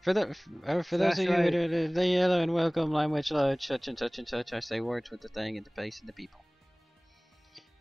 For the uh, for those That's of you right. who are the yellow and welcome language lodge, such and such and such, I say words with the thing and the face and the people.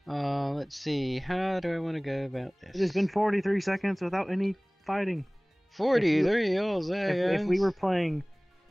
Uh, let's see. How do I want to go about this? It has been 43 seconds without any fighting. forty-three. all If, if we were playing,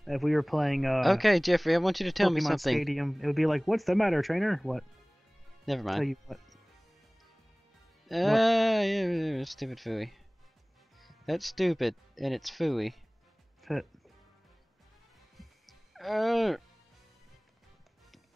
if we were playing, uh, okay, Jeffrey, I want you to tell me something. Stadium, it would be like, "What's the matter, trainer?" What? Never Tell mind. you what. Ah, yeah, yeah, stupid fooey. That's stupid, and it's fooey. Pit. Uh,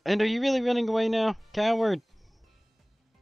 and are you really running away now, coward?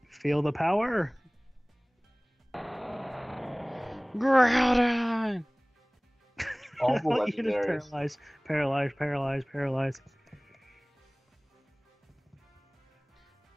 Feel the power. Groudon! All the You're just legendaries. paralyzed, paralyzed, paralyzed, paralyzed.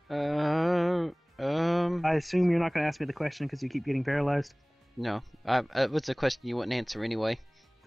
Uh, um, I assume you're not going to ask me the question because you keep getting paralyzed. no. I, uh, what's a question you wouldn't answer anyway?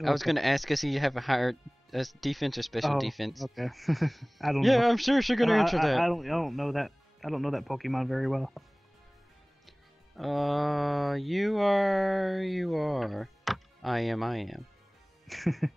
I was Okay. gonna ask us, you have a higher uh, defense or special Oh, defense? Okay. I don't Yeah, know. I'm sure she's gonna I- answer I, that. I don't. I don't know that. I don't know that Pokemon very well. Uh, you are, you are. I am, I am.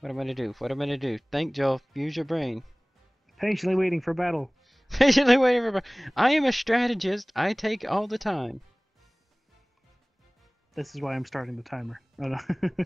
What am I gonna do? What am I gonna do? Think, Joel. Use your brain. Patiently waiting for battle. Patiently waiting for. Battle. I am a strategist. I take all the time. This is why I'm starting the timer. Oh, no.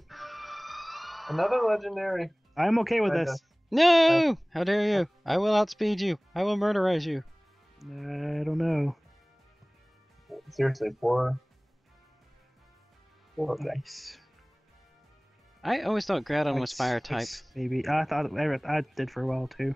Another legendary. I'm okay with I this. No! How dare you? I will outspeed you. I will murderize you. I don't know. Seriously, poor. Poor thing. Nice. I always thought Groudon was fire type. Maybe I thought I, I did for a while too.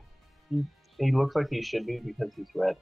He looks like he should be because he's red.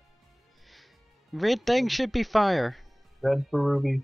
Red thing should be fire. Red for Ruby.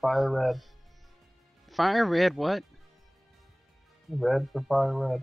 Fire red. Fire red, what? Red for fire red.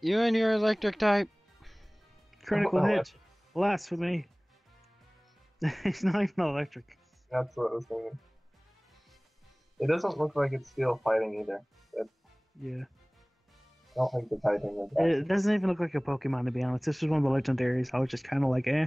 You and your electric type. Critical hit. Blasphemy. He's not even electric. That's what I was thinking. It doesn't look like it's steel fighting either. Yeah. I don't think the typing is that. It doesn't even look like a Pokemon to be honest. This was one of the legendaries. I was just kind of like, eh.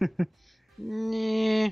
Yeah.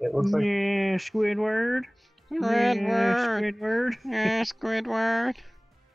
It looks like yeah, Squidward. Red yeah. Squidward. Yeah, Squidward.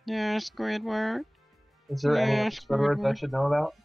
Yeah, Squidward. Is there any Yeah, other Squidward Squidward. I should know about?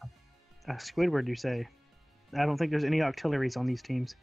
Uh, Squidward, you say? I don't think there's any auxiliaries on these teams.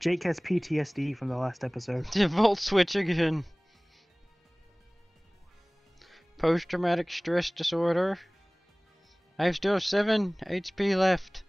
Jake has PTSD from the last episode. The volt switch again. Post traumatic stress disorder. I still have still 7 HP left.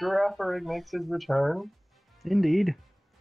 Girafarig makes his return. Indeed.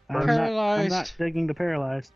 I'm not, I'm not digging the paralyzed.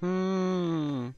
Hmm.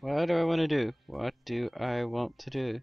What do I want to do? What do I want to do?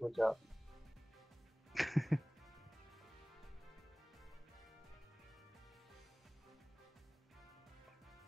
Good job.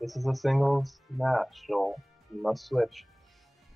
This is a singles match, Joel. You must switch.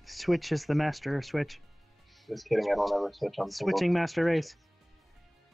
Switch is the master of Switch. Just kidding, I don't ever switch on singles. Switching master race.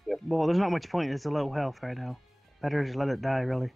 Yep. Well, there's not much point. It's a low health right now. Better just let it die, really.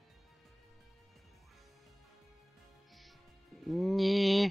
Yeah.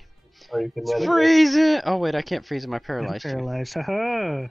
Or you can let it Freeze it! Oh wait, I can't freeze it. My I'm paralyzed. you. paralyzed. Haha.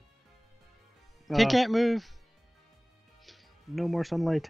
He Uh, can't move. No more sunlight.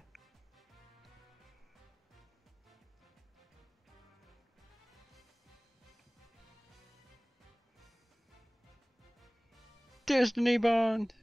Destiny Bond.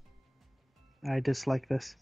I dislike this.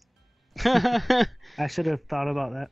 I I should have thought about that.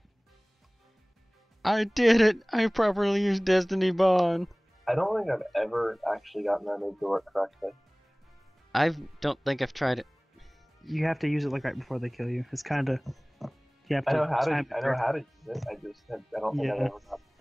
I did it. I properly used Destiny Bond. I don't think I've ever actually gotten that move to work correctly. I don't think I've tried it. You have to use it like right before they kill you. It's kind of. You have to. I know how to. I know how to use it. I just. I don't think I've Yeah. ever.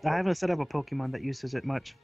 I haven't set up a Pokemon that uses it much.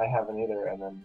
I haven't either. And then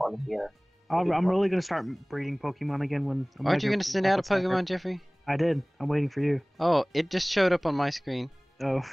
on here, I'll, did I'm one. really gonna start breeding Pokemon again when. I'm Aren't you gonna send out a Alpha Cypher. Pokemon, Jeffrey? I did. I'm waiting for you. Oh, it just showed up on my screen. Oh.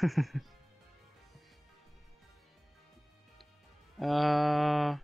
Uh.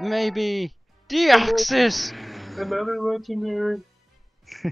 Maybe. Deoxys! another legendary.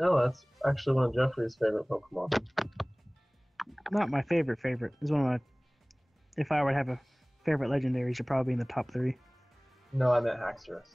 oh, that's actually one of Jeffrey's favorite Pokemon. Not my favorite favorite. It's one of my. If I were to have a favorite legendaries should probably be in the top three. No, I meant Haxorus.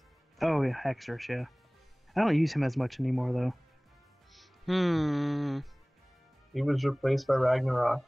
Oh yeah, Haxorus, yeah. I don't use him as much anymore though. Hmm. He was replaced by Ragnarok.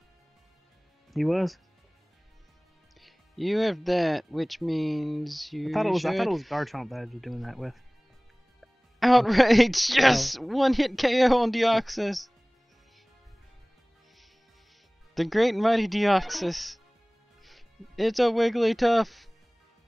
He was. You have that, which means you I thought it was. I thought it was Garchomp that I was doing that with. Outrage! Yes! One hit KO on Deoxys! The great and mighty Deoxys. It's a Wigglytuff.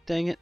Dang it.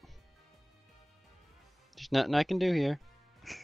There's nothing I can do here.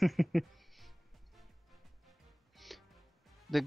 the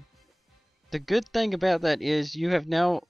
the good thing about that is you have now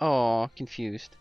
oh confused.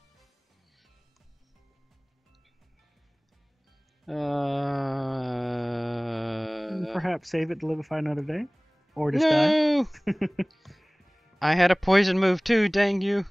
Uh Perhaps save it to live for another day, or just die. no! I had a poison move too, dang you.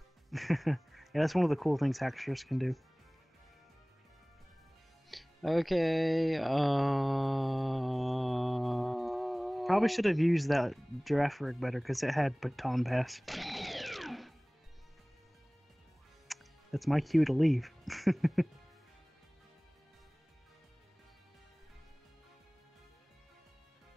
Yeah, that's one of the cool things hackers can do. Okay, uh... Probably should have used that Girafarig better because it had Baton Pass. That's my cue to leave.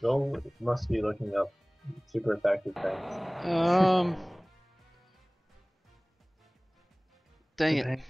Joel must be looking up super effective things. Um... Dang it. Dang.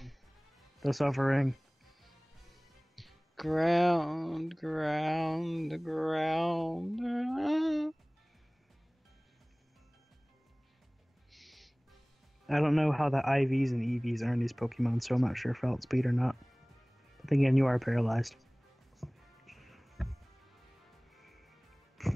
The suffering. Ground, ground, ground. I don't know how the IVs and EVs earn these Pokemon, so I'm not sure if outspeed or not. But then again, you are paralyzed.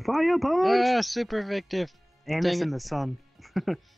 Fire punch! Ah, super effective. and dang it's it. in the sun.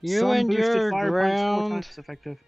You Sun and your fire punch, four ground. times effective.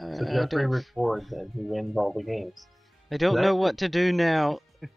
Uh, So I Jeffrey don't, records and he wins all the games. I don't that- know what to do now.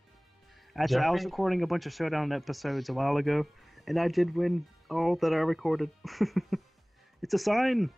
Actually, I was recording a bunch of Showdown episodes a while ago, and I did win all that I recorded. it's a sign.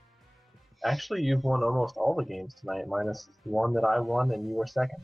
Actually, you've won almost all the games tonight, minus the one that I won and you were second.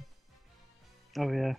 Oh yeah.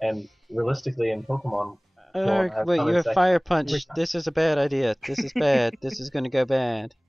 And realistically, in Pokemon, Uh, Well, that's wait, you have fire punch. This is a bad idea. This is bad. this is gonna go bad.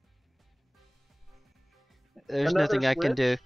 There's Another nothing I can do.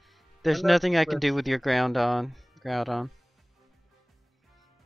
There's Another nothing I can do with your Groudon. Ground on.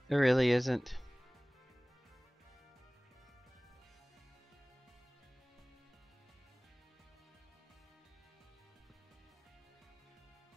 There really isn't.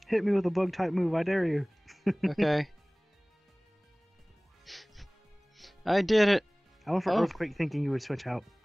Hit me with a bug type move, I dare you. Okay. I did it. I went for Oh. Earthquake thinking you would switch out.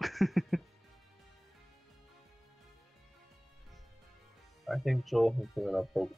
I think Joel has given up hope.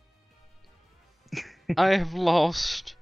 I have lost.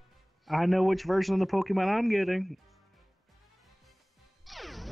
I know which version of the Pokemon I'm getting.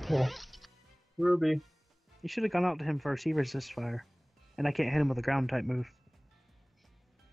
Ruby. You should have gone out to him first. He resists fire. And I can't hit him with a ground type move.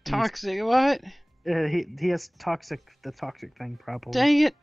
He's- Toxic. What? Uh, he, he has toxic, the toxic thing probably. Dang it.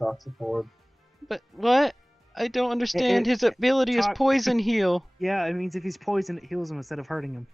Toxic Orb. But what? I don't understand. it- His ability is Tox- poison heal. Yeah, it means if he's poisoned, it heals him instead of hurting him.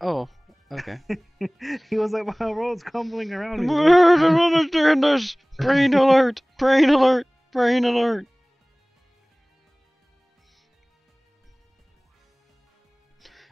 Oh. Okay. he was like, my world's crumbling around me. I me. don't understand this. Brain alert. Brain alert. Brain alert.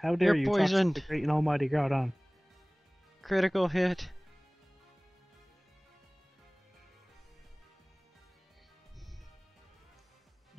How dare You're you toxic poisoned. the great and almighty Groudon? Critical hit.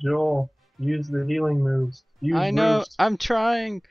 Joel, use the healing moves. Use I know. Roost. I'm trying.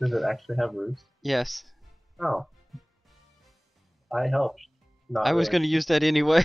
Does it actually have Roost? Yes. Oh. I helped. Not I was going to use that anyway.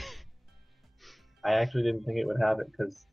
I actually didn't think it would have it because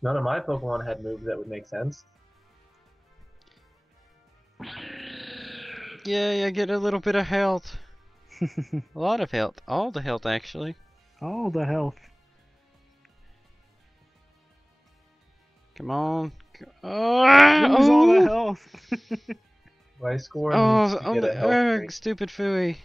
none of my Pokemon had moves that would make sense. Yay, I get a little bit of health. A lot of health. All the health, actually. All the health. Come on. C- Oh, all the oh, health. My score oh, needs on the erg, stupid fooey.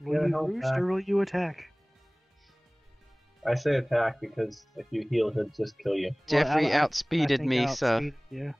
will you health roost back. or will you attack? I say attack because if you heal, he'll just kill you. Jeffrey I- I- I outspeeded think me, I so outspeeded- Yeah.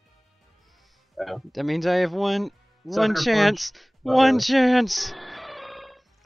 Oh. that means I have one, one Sucker chance, Not one really. chance.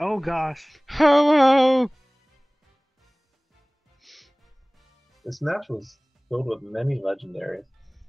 Oh gosh. Ho ho! This match was filled with many legendaries.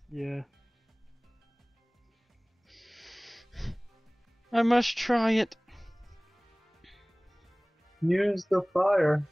Yeah. I must try it. Use the fire.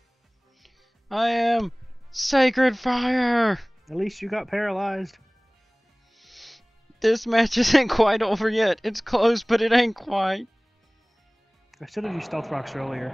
I am Sacred Fire! At least you got paralyzed. This match isn't quite over yet. It's close, but it ain't quite. I should have used stealth rocks earlier.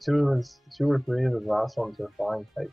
Two of his, two or three of his last ones were flying type.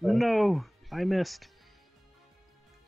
Right. No, I missed.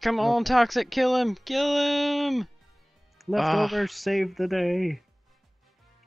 Come on, Toxic, kill him! Kill him! Leftovers save the day.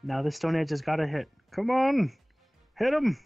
Now the Stone Edge has got to hit. Come on, hit him.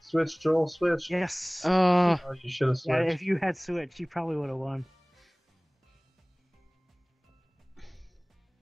Switch, Joel, switch. Yes. Uh, Oh, you should have yeah, switched. if you had switched, you probably would have won.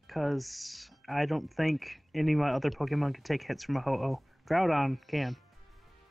Cause I don't think any of my other Pokemon could take hits from a Ho-Oh. Groudon can,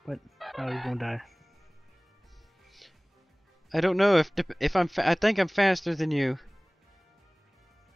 but oh, he's gonna die. I don't know if if I'm fa- I think I'm faster than you.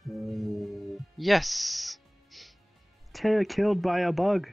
Mm, Yes. T- killed by a bug.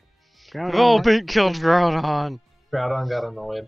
Groudon. Volbeat killed Groudon. Groudon got annoyed.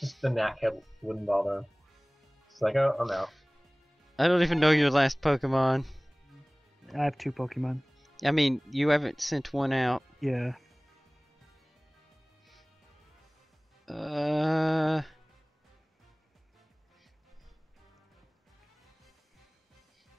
Just the Nat Cat wouldn't bother him. It's like, oh, I'm out. I don't even know your last Pokemon. I have two Pokemon. I mean, you haven't sent one out. Yeah. Uh.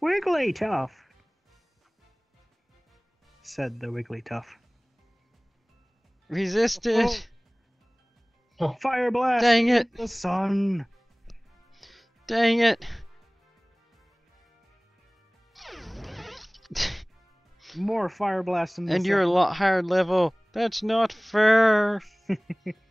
Wigglytuff, said the Wigglytuff. Resisted. Fire blast! Dang it. The sun! Dang it. More fire blast in the and you're a lot higher level. That's not fair.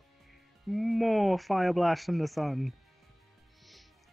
More fire blast in the sun.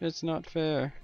It's not fair.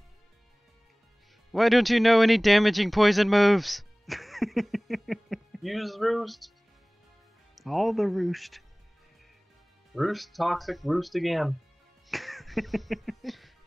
Why don't you know any damaging poison moves? Use Roost. All the roost. Roost, toxic, Roost again.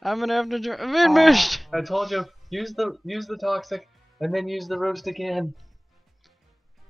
I'm gonna have to dr- finished. Ah, I told you, use the use the toxic, and then use the Roost again.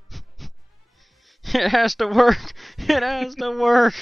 It has to work. It has to work.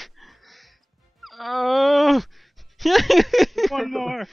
Oh. One more.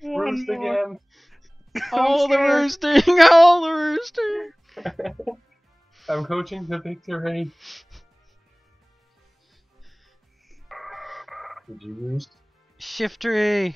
One Roost more. again. all the roosting. All the roosting. I'm coaching to victory. Did you Roost? Shiftry.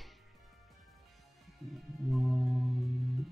Mm.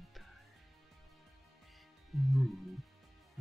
Hmm.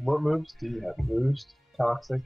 What moves do you have? Roost, toxic.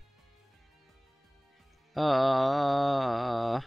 Uh.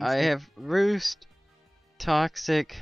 I have roost, toxic,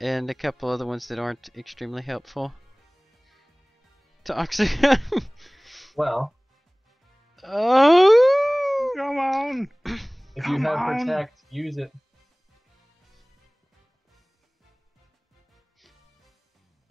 and a couple other ones that aren't extremely helpful. Toxic. Well, oh. Come on. if Come you have on. protect, use it.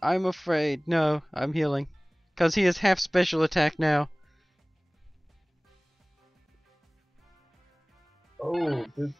I'm afraid. No, I'm healing. Because he has half special attack now. Oh, good.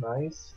Nice.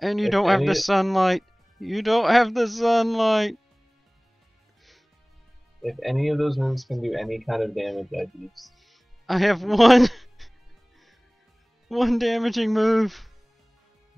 And you If don't have the sunlight. You don't have the sunlight. If any of those moves can do any kind of damage, I'd use. I have one. one damaging move.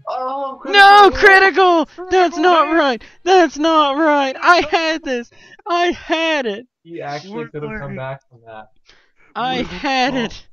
Oh, No, critical! critical! That's not right. That's not right. I had this. I had it. He actually could have come back from that. I had oh. it.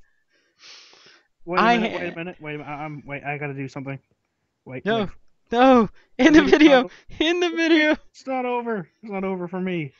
Wait a I minute, ha- wait a minute, wait a minute. I- I'm, wait, I gotta do something. Wait, No. wait. No, in the video. In the video. It's not over. It's not over for me.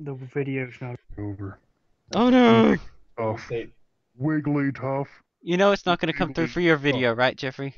The video's not Over. Oh no. Tough. Say, Wigglytuff. You know it's not going to come through for your video, right, Jeffrey?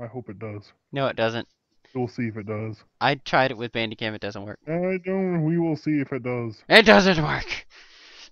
I hope it does. No, it doesn't. We'll see if it does. I tried it with Bandicam. It doesn't work. I don't. We will see if it does. It doesn't work.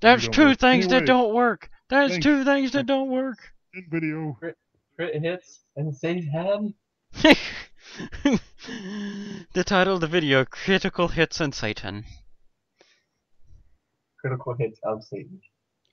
There's don't two work. things that don't work. That's Thanks. two things that don't work. In video. crit hits and save head. the title of the video: Critical Hits and Satan. Critical hits of Satan.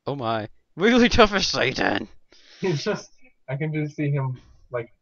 Oh my. Really tough as Satan. He's just, I can just see him, like,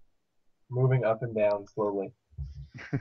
moving up and down slowly.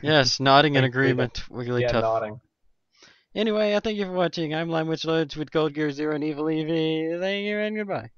Yes, nodding in Like, agreement. Wiggly yeah, tough. nodding. Anyway, I thank you for watching. I'm Lime Wedge Loej with Gold Gear Zero and Evil Eevee. Thank you and goodbye.